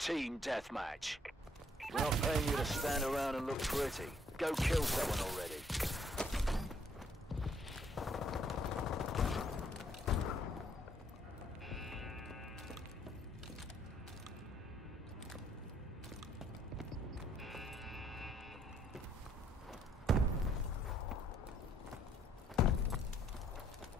Team deathmatch. We're not paying you to stand around and look pretty. Go kill someone already.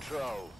Control.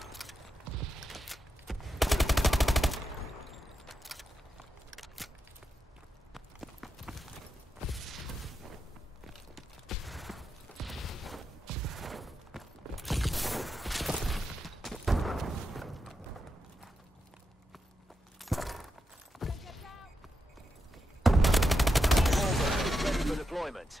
Deployment.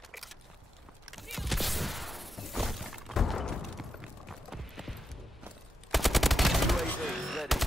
UAV ready.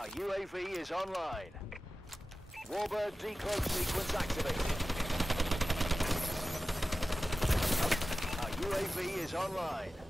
Our UAV is online. Warbird decloak sequence activated. Our UAV is online.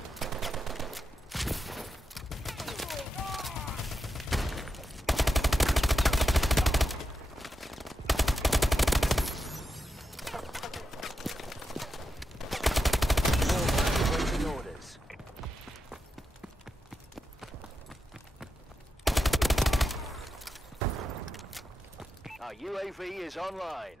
Our UAV is online.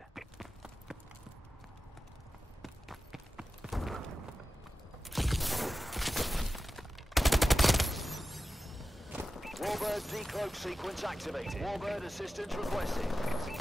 Warbird decloak sequence activated. Warbird assistance requested.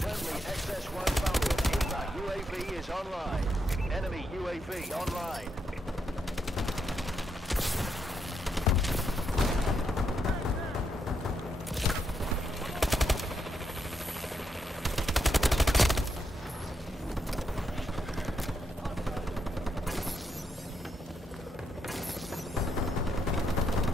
Friendly XS-1 Falcon inbound. UAV is online. Enemy UAV online.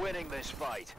Winning this fight.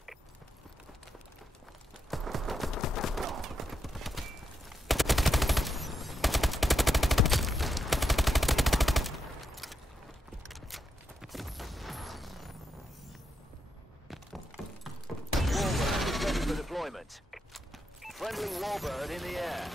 Friendly Warbird in the air.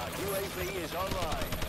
Our UAV is online.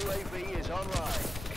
UAV is online.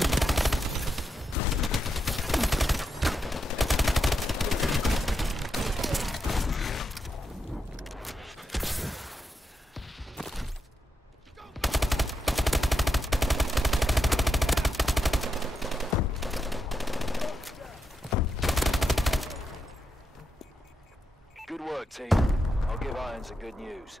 The good news.